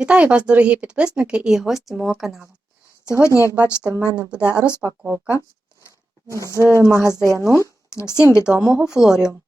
Вітаю вас, дорогі підписники і гості мого каналу. Сьогодні, як бачите, в мене буде розпаковка з магазину всім відомого Флоріум.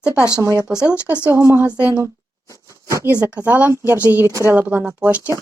Це перша моя посилочка з цього магазину. І заказала, я вже її відкрила була на пошті,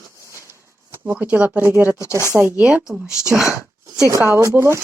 бо хотіла перевірити, чи все є, тому що цікаво було.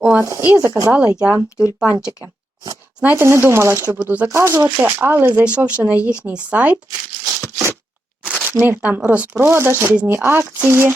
От, І заказала я тюльпанчики. Знаєте, не думала, що буду заказувати, але зайшовши на їхній сайт, в них там розпродаж, різні акції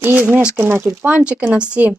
і знижки на тюльпанчики, на всі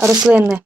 рослини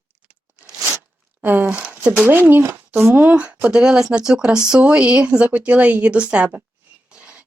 е, цибулинні. Тому подивилась на цю красу і захотіла її до себе.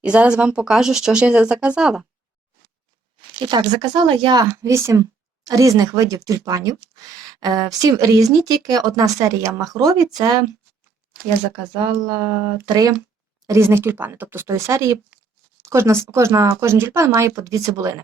І зараз вам покажу, що ж я заказала. І так, заказала я 8 різних видів тюльпанів. Е, всі різні, тільки одна серія махрові це я заказала три різних тюльпани. Тобто з тої серії кожна, кожна, кожен тюльпан має по дві цибулини.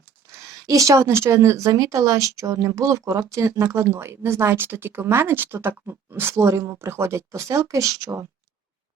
І ще одне, що я не замітила, що не було в коробці накладної. Не знаю, чи то тільки в мене, чи то так з флоріуму приходять посилки, що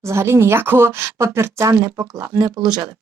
взагалі ніякого папірця не, покла... не положили.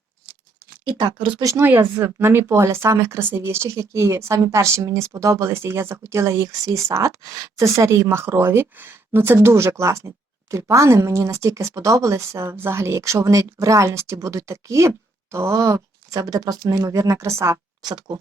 І так, розпочну я з, на мій погляд, самих красивіших, які самі перші мені сподобалися, і я захотіла їх в свій сад. Це серії махрові. Ну, це дуже класні тюльпани. Мені настільки сподобалися взагалі. Якщо вони в реальності будуть такі, то це буде просто неймовірна краса в садку.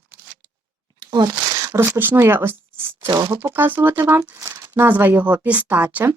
От, розпочну я ось з цього показувати вам. Назва його пістаче.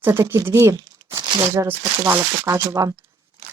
Це такі дві, я вже розпакувала, покажу вам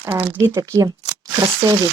е, дві такі красиві.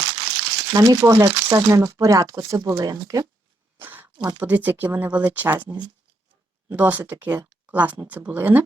На мій погляд, все з ними в порядку цибулинки. От, подивіться, які вони величезні. Досить такі класні цибулини.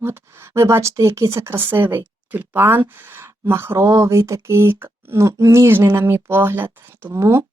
От, ви бачите, який це красивий тюльпан, махровий такий, ну, ніжний, на мій погляд. Тому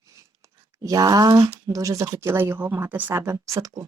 я дуже захотіла його мати в себе в садку.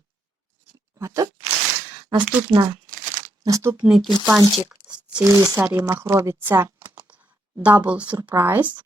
От. Наступна, наступний тюльпанчик з цієї серії махрові це Double Surprise.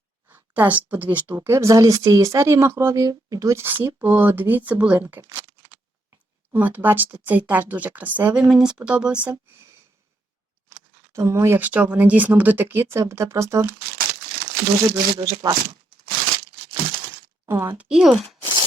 Теж по дві штуки. Взагалі з цієї серії махрові йдуть всі по дві цибулинки. От, бачите, цей теж дуже красивий, мені сподобався. Тому, якщо вони дійсно будуть такі, це буде просто дуже-дуже-дуже класно. От. І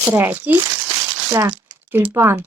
третій це тюльпан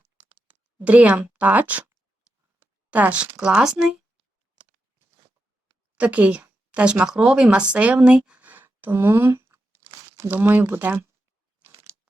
Dream Touch. Теж класний. Такий теж махровий, масивний. Тому, думаю, буде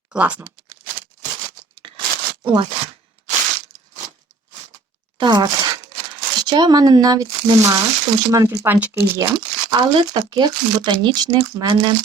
класно. От. Так. Ще в мене навіть нема, тому що в мене тюльпанчики є, але таких ботанічних в мене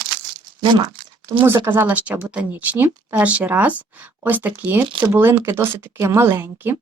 нема. Тому заказала ще ботанічні. Перший раз. Ось такі. Цибулинки досить такі маленькі.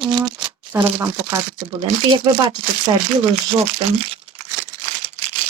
От. Зараз вам покажу цибулинки. Як ви бачите, це біло з жовтим.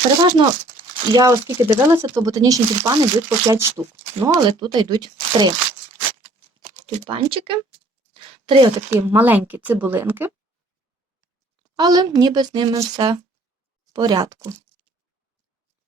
Переважно, я оскільки дивилася, то ботанічні тюльпани йдуть по 5 штук. Ну, але тут йдуть 3 тюльпанчики. Три отакі маленькі цибулинки. Але ніби з ними все в порядку.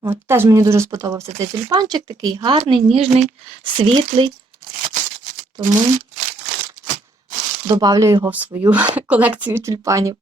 От, Теж мені дуже сподобався цей тюльпанчик, такий гарний, ніжний, світлий. Тому добавлю його в свою колекцію тюльпанів.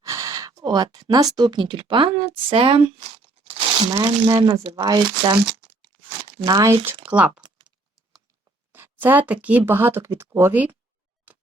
От, Наступні тюльпани це в мене називаються Night Club. Це такі багатоквіткові,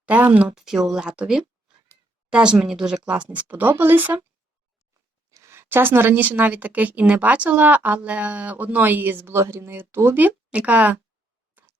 темно-фіолетові. Теж мені дуже класні сподобалися. Чесно, раніше навіть таких і не бачила, але одної з блогерів на Ютубі, яка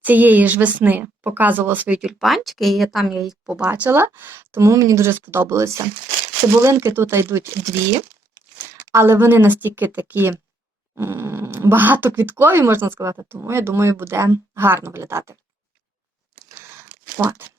цієї ж весни показувала свої тюльпанчики, і там я їх побачила, тому мені дуже сподобалося. Цибулинки тут йдуть дві, але вони настільки такі багатоквіткові, можна сказати, тому я думаю, буде гарно виглядати. От.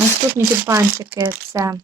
Наступні тюльпанчики це.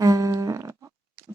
Е,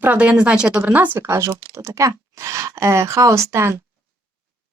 правда, я не знаю, чи я добре назви кажу, то таке. Е, Хаустен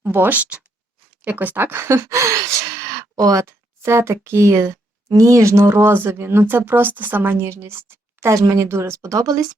Бощ. Якось так. От. Це такі ніжно-розові. Ну, це просто сама ніжність. Теж мені дуже сподобались.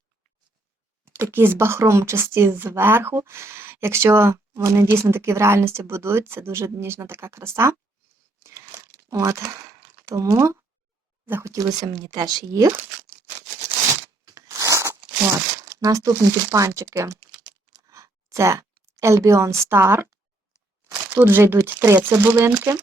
Такі з бахромчасті зверху. Якщо вони дійсно такі в реальності будуть, це дуже ніжна така краса. От. Тому захотілося мені теж їх. От. Наступні тюльпанчики Це Albion Star. Тут вже йдуть три цибулинки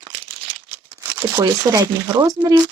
такої середніх розмірів.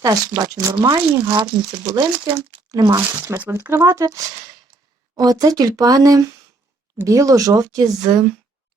Теж бачу нормальні, гарні цибулинки. Нема смислу відкривати. Оце тюльпани біло-жовті з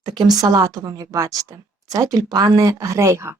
таким салатовим, як бачите. Це тюльпани Грейга.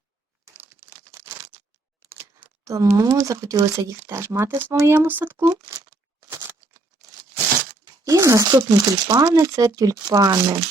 Тому захотілося їх теж мати в своєму садку. І наступні тюльпани це тюльпани.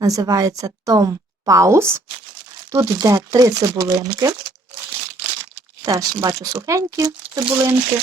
Називається Том Паус. Тут йде три цибулинки. Теж бачу сухенькі цибулинки.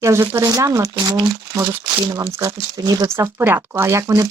Я вже переглянула, тому можу спокійно вам сказати, що ніби все в порядку. А як вони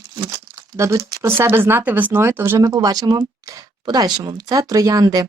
дадуть про себе знати весною, то вже ми побачимо в подальшому. Це троянди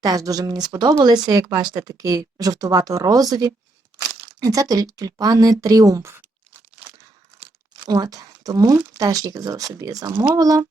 теж дуже мені сподобалися, як бачите, такі жовтувато-розові. І це тюльпани Тріумф. От, тому теж їх собі замовила.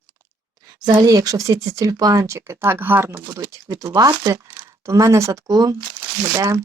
Взагалі, якщо всі ці тюльпанчики так гарно будуть квітувати, то в мене в садку буде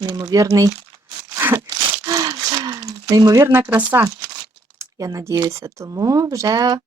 неймовірний, неймовірна краса. Я надіюся, тому вже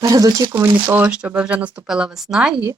перед очікуванням того, щоб вже наступила весна і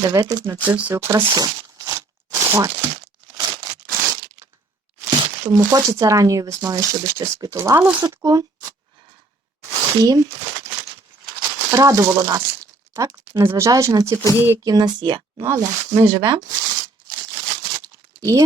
дивитись на цю всю красу. От. Тому хочеться ранньою весною, щоб щось квітувало в садку. І радувало нас, так? Незважаючи на ці події, які в нас є. Ну, але ми живемо і,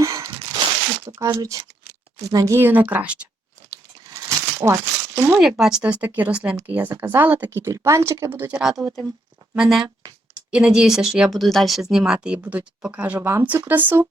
як то кажуть, з надією на краще. От, тому, як бачите, ось такі рослинки я заказала, такі тюльпанчики будуть радувати мене. І надіюся, що я буду далі знімати і буду, покажу вам цю красу.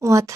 От,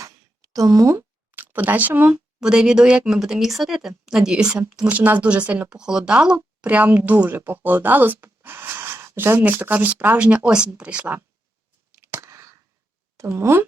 тому в подальшому буде відео, як ми будемо їх садити. Надіюся, тому що нас дуже сильно похолодало, прям дуже похолодало. Вже, як то кажуть, справжня осінь прийшла. Тому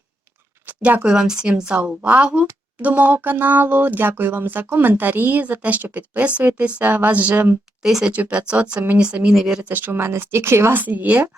дякую вам всім за увагу до мого каналу. Дякую вам за коментарі, за те, що підписуєтеся. Вас вже 1500, це мені самі не віриться, що в мене стільки вас є.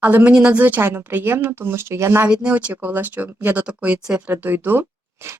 Але мені надзвичайно приємно, тому що я навіть не очікувала, що я до такої цифри дойду.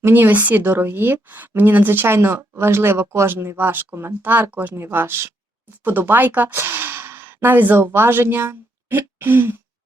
Мені ви всі дорогі, мені надзвичайно важливо кожний ваш коментар, кожний ваш вподобайка, навіть зауваження.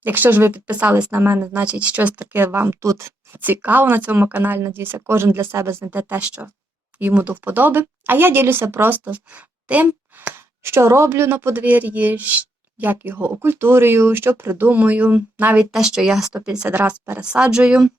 Якщо ж ви підписались на мене, значить щось таке вам тут цікаво на цьому каналі. Надіюся, кожен для себе знайде те, що йому до вподоби. А я ділюся просто тим, що роблю на подвір'ї, як його окультурюю, що придумую, навіть те, що я 150 разів пересаджую.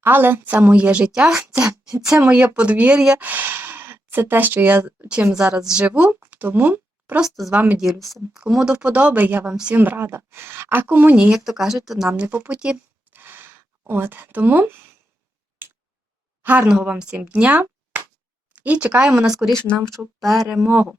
Але це моє життя, це, це моє подвір'я, це те, що я чим зараз живу, тому просто з вами ділюся. Кому до вподоби, я вам всім рада. А кому ні, як то кажуть, то нам не по путі. От, тому гарного вам всім дня і чекаємо на скорішу нашу перемогу.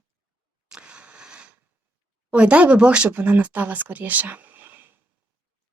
Ой, дай би Бог, щоб вона настала скоріше.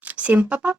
Всім па-па!